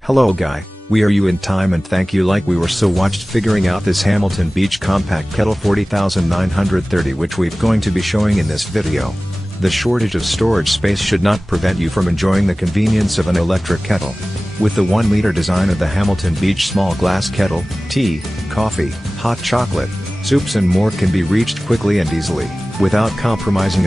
Hello guy, we are you in time and thank you like we were so watched figuring out this Hamilton Beach Compact Kettle 40930 which we've going to be showing in this video. The shortage of storage space should not prevent you from enjoying the convenience of an electric kettle. With the 1 liter design of the Hamilton Beach small glass kettle, tea, coffee, hot chocolate, soups and more can be reached quickly and easily, without compromising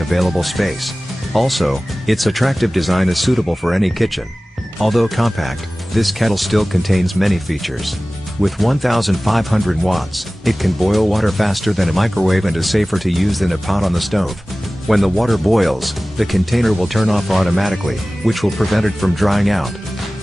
available space. Also, its attractive design is suitable for any kitchen. Although compact, this kettle still contains many features. With 1500 watts, it can boil water faster than a microwave and is safer to use than a pot on the stove. When the water boils, the container will turn off automatically, which will prevent it from drying out.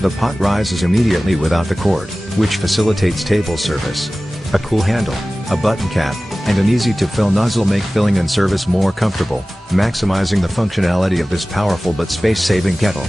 The pot rises immediately without the cord, which facilitates table service. A cool handle, a button cap, and an easy-to-fill nozzle make filling and service more comfortable, maximizing the functionality of this powerful but space-saving kettle.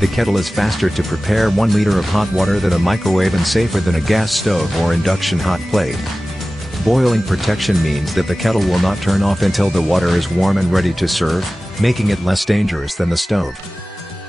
The kettle is faster to prepare 1 liter of hot water than a microwave and safer than a gas stove or induction hot plate. Boiling protection means that the kettle will not turn off until the water is warm and ready to serve, making it less dangerous than the stove.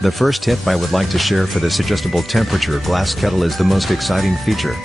The first tip I would like to share for this adjustable temperature glass kettle is the most exciting feature.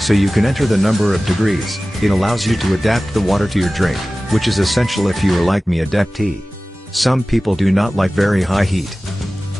So you can enter the number of degrees, it allows you to adapt the water to your drink, which is essential if you are like me adept tea. Some people do not like very high heat,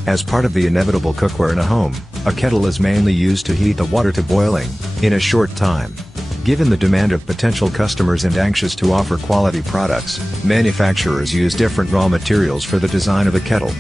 as part of the inevitable cookware in a home, a kettle is mainly used to heat the water to boiling, in a short time. Given the demand of potential customers and anxious to offer quality products, manufacturers use different raw materials for the design of a kettle.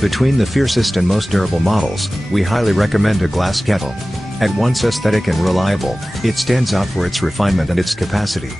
Between the fiercest and most durable models, we highly recommend a glass kettle. At once aesthetic and reliable, it stands out for its refinement and its capacity.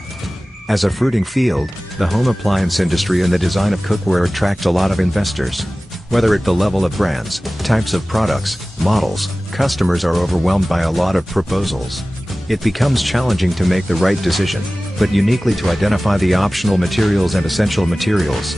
As a fruiting field, the home appliance industry and the design of cookware attract a lot of investors. Whether at the level of brands, types of products, models, customers are overwhelmed by a lot of proposals. It becomes challenging to make the right decision, but uniquely to identify the optional materials and essential materials.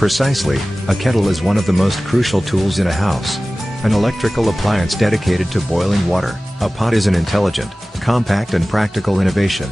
Precisely, a kettle is one of the most crucial tools in a house. An electrical appliance dedicated to boiling water, a pot is an intelligent, compact and practical innovation.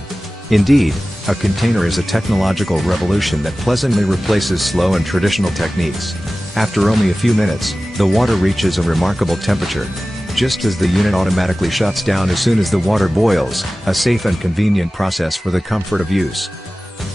Indeed, a container is a technological revolution that pleasantly replaces slow and traditional techniques. After only a few minutes, the water reaches a remarkable temperature. Just as the unit automatically shuts down as soon as the water boils, a safe and convenient process for the comfort of use.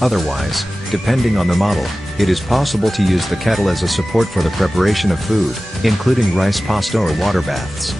Otherwise, depending on the model, it is possible to use the kettle as a support for the preparation of food, including rice pasta or water baths.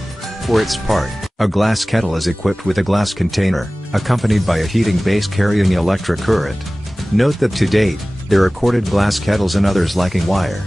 For its part, a glass kettle is equipped with a glass container, accompanied by a heating base carrying electric current. Note that to date, there are corded glass kettles and others lacking wire.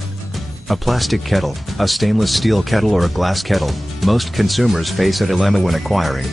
A plastic kettle, a stainless steel kettle or a glass kettle, most consumers face a dilemma when acquiring.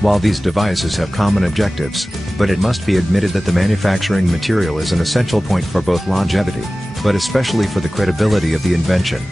While these devices have common objectives, but it must be admitted that the manufacturing material is an essential point for both longevity, but especially for the credibility of the invention.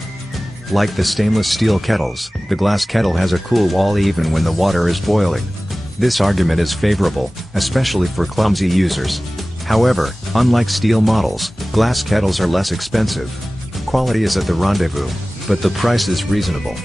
Like the stainless steel kettles, the glass kettle has a cool wall even when the water is boiling. This argument is favorable, especially for clumsy users. However, unlike steel models, glass kettles are less expensive, Quality is at the rendezvous, but the price is reasonable.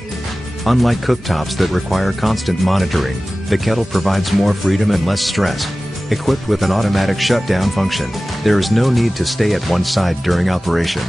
Unlike cooktops that require constant monitoring, the kettle provides more freedom and less stress. Equipped with an automatic shutdown function, there is no need to stay at one side during operation.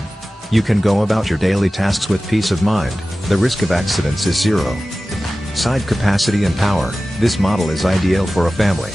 You can go about your daily tasks with peace of mind, the risk of accidents is zero. Side capacity and power, this model is ideal for a family.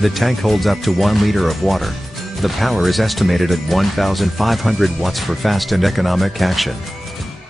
The tank holds up to 1 liter of water, the power is estimated at 1,500 watts for fast and economic action.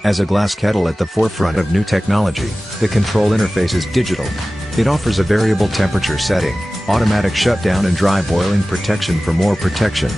As a glass kettle at the forefront of new technology, the control interface is digital. It offers a variable temperature setting, automatic shutdown and dry boiling protection for more protection.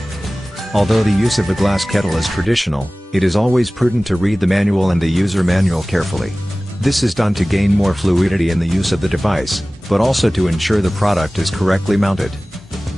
Although the use of a glass kettle is traditional, it is always prudent to read the manual and the user manual carefully. This is done to gain more fluidity in the use of the device, but also to ensure the product is correctly mounted.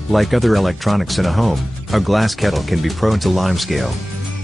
Like other electronics in a home, a glass kettle can be prone to limescale.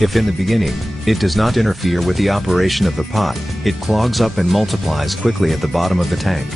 If in the beginning, it does not interfere with the operation of the pot, it clogs up and multiplies quickly at the bottom of the tank.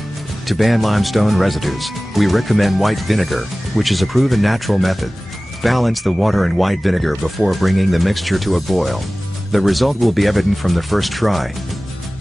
To ban limestone residues, we recommend white vinegar, which is a proven natural method. Balance the water and white vinegar before bringing the mixture to a boil. The result will be evident from the first try.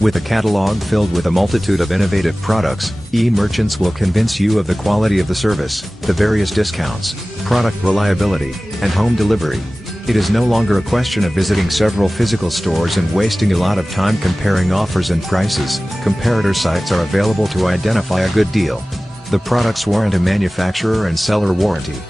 With a catalog filled with a multitude of innovative products, e-merchants will convince you of the quality of the service, the various discounts, product reliability, and home delivery. It is no longer a question of visiting several physical stores and wasting a lot of time comparing offers and prices, comparator sites are available to identify a good deal. The products warrant a manufacturer and seller warranty.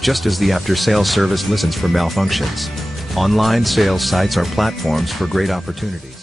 Just as the after-sales service listens for malfunctions. Online sales sites are platforms for great opportunities.